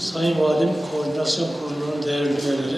Sayın Valim Koordinasyon Kurulu'nun değerli üyeleri,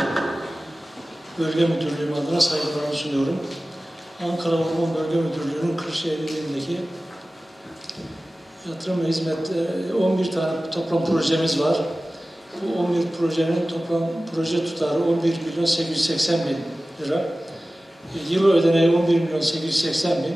Bölge Müdürlüğüm adına saygılarımı sunuyorum. Ankara Orman Bölge Müdürlüğü'nün Kırşehir ilindeki yatırım ve hizmet, e, 11 tane toplam projemiz var. Bu 11 projenin toplam proje tutarı 11 milyon 880 bin lira. E, Yıl ödeneği 11 milyon 880 bin.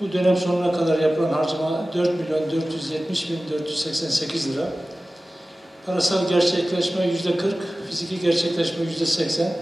Bu dönem sonuna kadar yapılan harcama 4 milyon 470 bin 488 lira. Parasal gerçekleşme yüzde 40, fiziki gerçekleşme yüzde 80.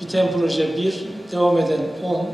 Biten proje 1, devam eden 10,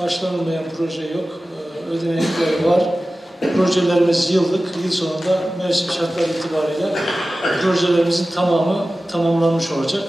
başlanılmayan proje yok, ee, ödenekler var. Projelerimiz yıllık, yıl sonunda mevsim şartları itibariyle projelerimizin tamamı tamamlanmış olacak.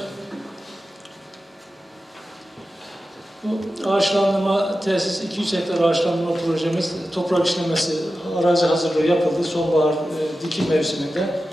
Bu ağaçlandırma tesis 200 hektar ağaçlandırma projemiz toprak işlemesi arazi hazırlığı yapıldı sonbahar e, dikim mevsiminde.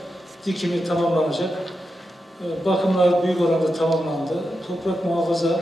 Dikimi tamamlanacak. E, bakımlar büyük oranda tamamlandı. Toprak muhafaza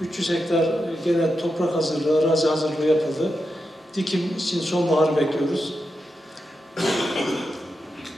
300 hektar genel toprak hazırlığı, arazi hazırlığı yapıldı. Dikim için sonbahar bekliyoruz.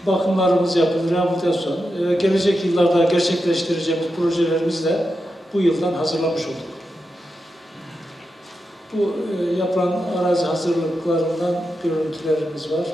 Bakımlarımız yapıldı, rehabilitasyon. E, gelecek yıllarda gerçekleştireceğimiz projelerimizi de bu yıldan hazırlamış olduk. Bu e, yapılan arazi hazırlıklarından görüntülerimiz var.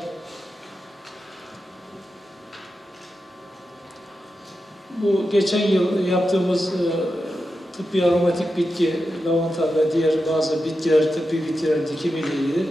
Bu geçen yıl yaptığımız e, tıbbi aromatik bitki, lavanta ve diğer bazı bitkiler, tıbbi bitkilerin dikimiyle ilgili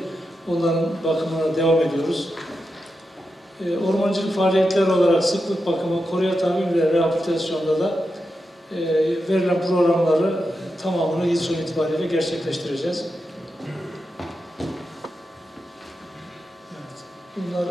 onların bakımına devam ediyoruz. E, ormancılık faaliyetleri olarak sıklık bakımı, koruya tamir ve rehabilitasyonda da e, verilen programları tamamını yıl sonu itibariyle gerçekleştireceğiz. Evet. Bunlar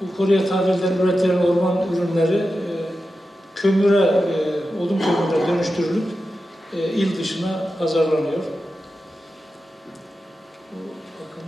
bu koruya tamirden üretilen orman ürünleri kömüre, e, odun kömürüne dönüştürülüp e, il dışına pazarlanıyor. Bakın.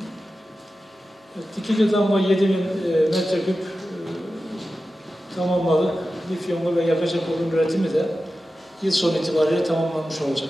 Dikili damla 7000 e, metreküp e, tamamladık. Lifyonlu ve yakacak odun üretimi de yıl sonu itibariyle tamamlanmış olacak.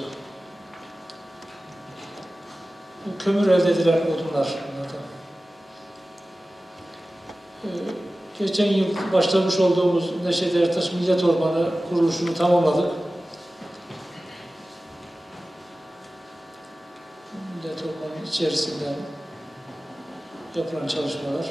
Bu kömür elde edilen odunlar bunlardan. Ee, geçen yıl başlamış olduğumuz Neşet Ertaş Millet Ormanı kuruluşunu tamamladık. Millet Ormanı içerisinden yapılan çalışmalar.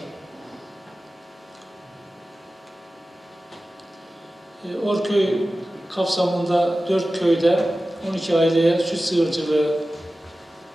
Ee, Orköy kapsamında 4 köyde 12 aileye süt sığırcılığı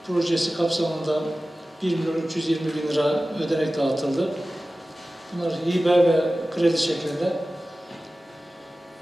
projesi kapsamında 1 milyon 320 bin lira ödenek dağıtıldı. Bunlar hibe ve kredi şeklinde.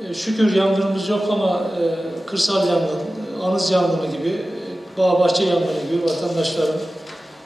E, şükür yangınımız yok ama e, kırsal yangın, anız yangını gibi, e, bağ bahçe yangını gibi vatandaşların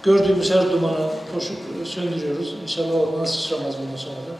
gördüğümüz her dumanı koşup söndürüyoruz. İnşallah ormana sıçramaz bundan sonra da.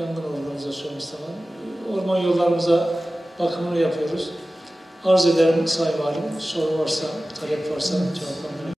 Yangın organizasyonu tamam. Orman yollarımıza bakımını yapıyoruz. Arz ederim Sayın Valim. Soru varsa, talep varsa cevaplandırayım.